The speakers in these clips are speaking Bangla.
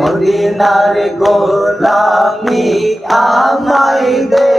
মদিনার গোলামি আমায় দে।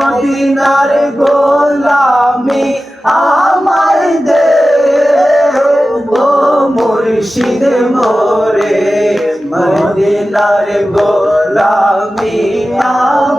মদিনার গোলামি আমায় দে। ও মুর্শিদ মোরে মদিনার গোলামি আমায়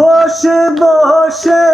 বসে বসে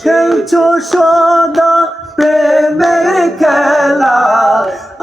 খেলছো সদা প্রেমের খেলা।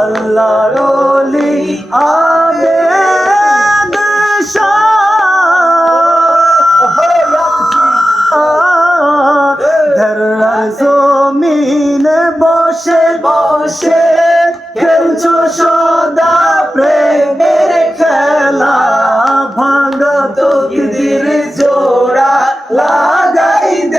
আল্লাহ রলি আবে জমিনে বসে বসে খেলছো সদা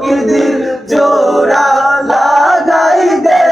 ভাঙ্গা তকদির জোড়া লাগাই দে।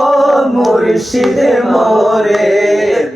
ও মুর্শিদ মোরে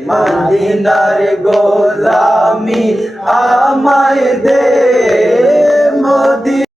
মদিনার গোলামি আমায় দে।